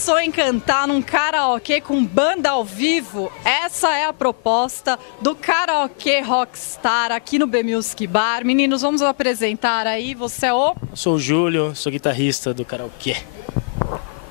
pensou em cantar num karaokê com banda ao vivo? Essa é a proposta do Karaokê Rockstar aqui no B-Music Bar. Meninos, vamos apresentar aí. Você é o? Eu sou o Júlio, sou guitarrista do karaokê.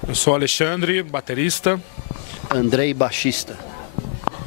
Eu sou Alexandre, baterista. Andrei, baixista.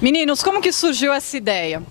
Meninos, como que surgiu essa ideia?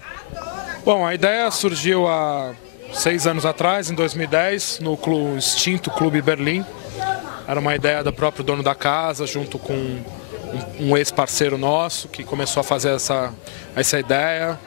Bom, a ideia surgiu há seis anos atrás, em 2010, no extinto Clube Berlim. Era uma ideia do próprio dono da casa, junto com um, um ex-parceiro nosso, que começou a fazer essa, essa ideia.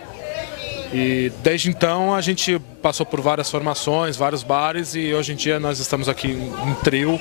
E desde então a gente passou por várias formações, vários bares e hoje em dia nós estamos aqui em trio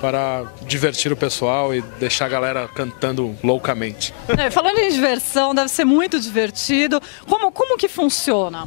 para divertir o pessoal e deixar a galera cantando loucamente. É, falando em diversão, deve ser muito divertido. Como, como que funciona?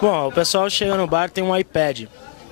Bom, o pessoal chega no bar tem um iPad,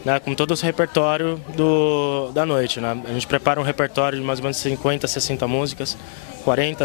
né, com todo o repertório do, da noite. Né? A gente prepara um repertório de mais ou menos 50, 60 músicas, 40,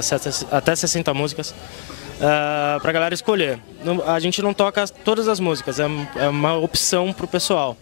até 60 músicas, uh, para a galera escolher. A gente não toca todas as músicas, é, é uma opção para o pessoal.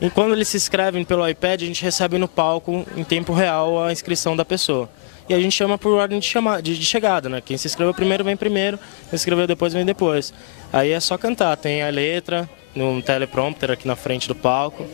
E quando eles se inscrevem pelo iPad, a gente recebe no palco, em tempo real, a inscrição da pessoa. E a gente chama por ordem de, chama, de, de chegada, né? Quem se inscreveu primeiro vem primeiro, quem se inscreveu depois vem depois. Aí é só cantar, tem a letra no teleprompter aqui na frente do palco.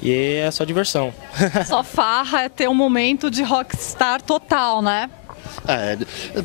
E é só diversão. Só farra é ter um momento de rockstar total, né? É,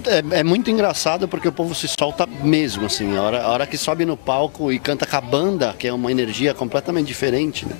é, é, muito engraçado porque o povo se solta mesmo, assim. A hora, a hora que sobe no palco e canta com a banda, que é uma energia completamente diferente, né?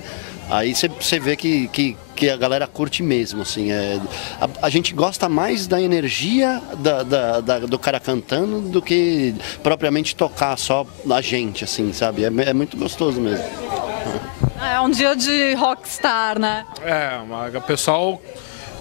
Aí você vê que, que, que, a galera curte mesmo, assim. É, a, a, gente gosta mais da energia da, da, da, do cara cantando do que propriamente tocar só a gente, assim, sabe? É, é muito gostoso mesmo. É um dia de rockstar, né? É, o pessoal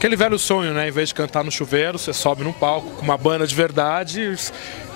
aquele velho sonho, né? Em vez de cantar no chuveiro, você sobe num palco com uma banda de verdade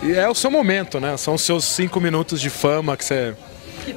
e é o seu momento, né? São os seus cinco minutos de fama que você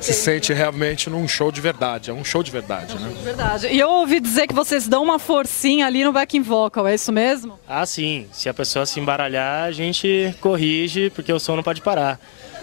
se sente realmente num show de verdade. É um show de verdade, né? Verdade. E eu ouvi dizer que vocês dão uma forcinha ali no backing vocal, é isso mesmo? Ah, sim. Se a pessoa se embaralhar, a gente corrige, porque o som não pode parar.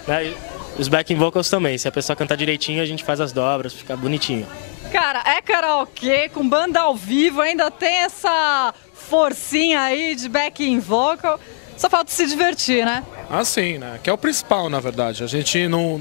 Né? Os backing vocals também. Se a pessoa cantar direitinho, a gente faz as dobras, fica bonitinho. Cara, é karaokê com banda ao vivo, ainda tem essa forcinha aí de backing vocal. Só falta se divertir, né? Ah, sim, né? Que é o principal, na verdade. A gente não,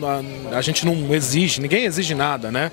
a, a gente não exige, ninguém exige nada, né?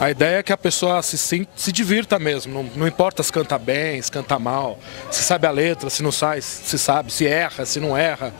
A ideia é que a pessoa se, se, se divirta mesmo. Não, não, importa se canta bem, se canta mal, se sabe a letra, se não sai, se sabe, se erra, se não erra.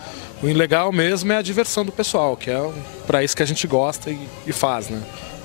O legal mesmo é a diversão do pessoal, que é para isso que a gente gosta e, e faz, né?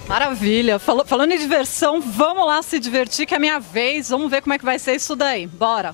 Maravilha. falando em diversão, vamos lá se divertir, que é a minha vez. Vamos ver como é que vai ser isso daí. Bora!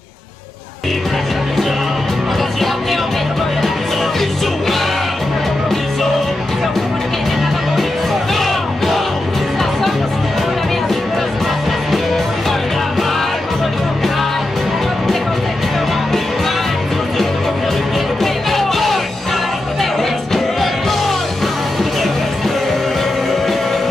It's a wild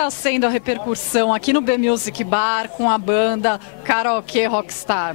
está sendo a repercussão aqui no B-Music Bar com a banda Karaokê Rockstar?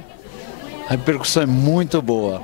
A repercussão é muito boa.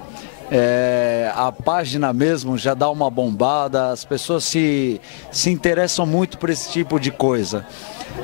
É, a página mesmo já dá uma bombada, as pessoas se, se interessam muito por esse tipo de coisa.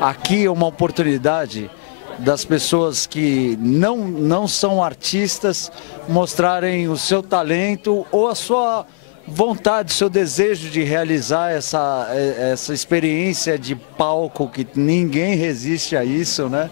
Aqui é uma oportunidade das pessoas que não, não são artistas mostrarem o seu talento ou a sua vontade, seu desejo de realizar essa, é, essa experiência de palco que ninguém resiste a isso, né?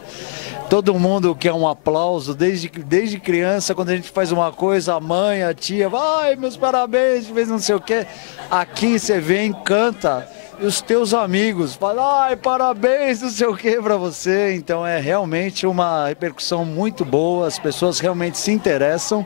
Todo mundo quer um aplauso, desde, desde criança, quando a gente faz uma coisa, a mãe, a tia, vai, meus parabéns, fez não sei o quê. Aqui você vem, canta, e os teus amigos falam, ai, parabéns, não sei o quê para você. Então é realmente uma repercussão muito boa, as pessoas realmente se interessam.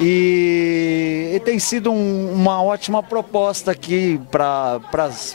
E, e tem sido um, uma ótima proposta aqui para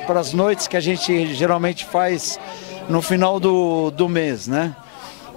as noites que a gente geralmente faz no final do, do mês, né?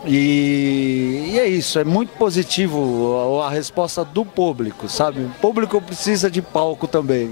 E, e, é isso, é muito positivo a, a, resposta do público, sabe? O público precisa de palco também.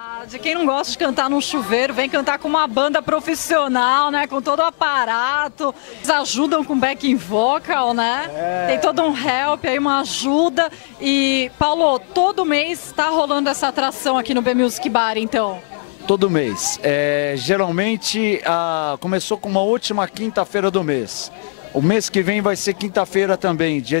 Quem não gosta de cantar num chuveiro, vem cantar com uma banda profissional, né? Com todo o aparato. Eles ajudam com backing vocal, né? É. Tem todo um help aí, uma ajuda. E, Paulo, todo mês está rolando essa atração aqui no B Music Bar, então? Todo mês. É, geralmente a, começou com uma última quinta-feira do mês. O mês que vem vai ser quinta-feira também, dia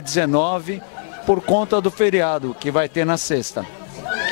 19, por conta do feriado que vai ter na sexta.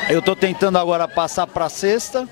Eu estou tentando agora passar para sexta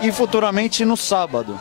e futuramente no sábado.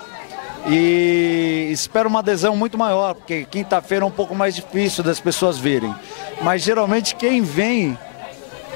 E espero uma adesão muito maior, porque quinta-feira é um pouco mais difícil das pessoas virem. Mas geralmente quem vem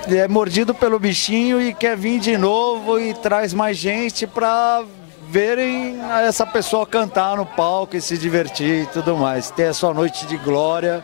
é mordido pelo bichinho e quer vir de novo e traz mais gente para verem essa pessoa cantar no palco e se divertir e tudo mais. Ter a sua noite de glória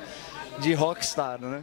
de rockstar, né?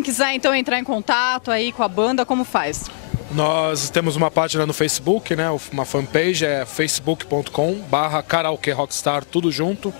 Quem quiser então entrar em contato aí com a banda, como faz? Nós temos uma página no Facebook, né? Uma fanpage é facebook.com barra karaoke rockstar, tudo junto.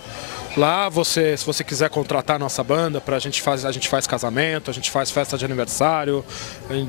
Lá você, se você quiser contratar a nossa banda, pra gente faz, a gente faz casamento, a gente faz festa de aniversário,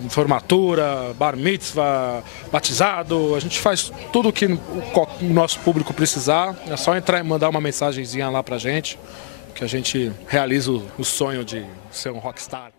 formatura, bar mitzvah, batizado, a gente faz tudo que o nosso público precisar. É só entrar e mandar uma mensagenzinha lá pra gente que a gente realiza o, sonho de ser um rockstar.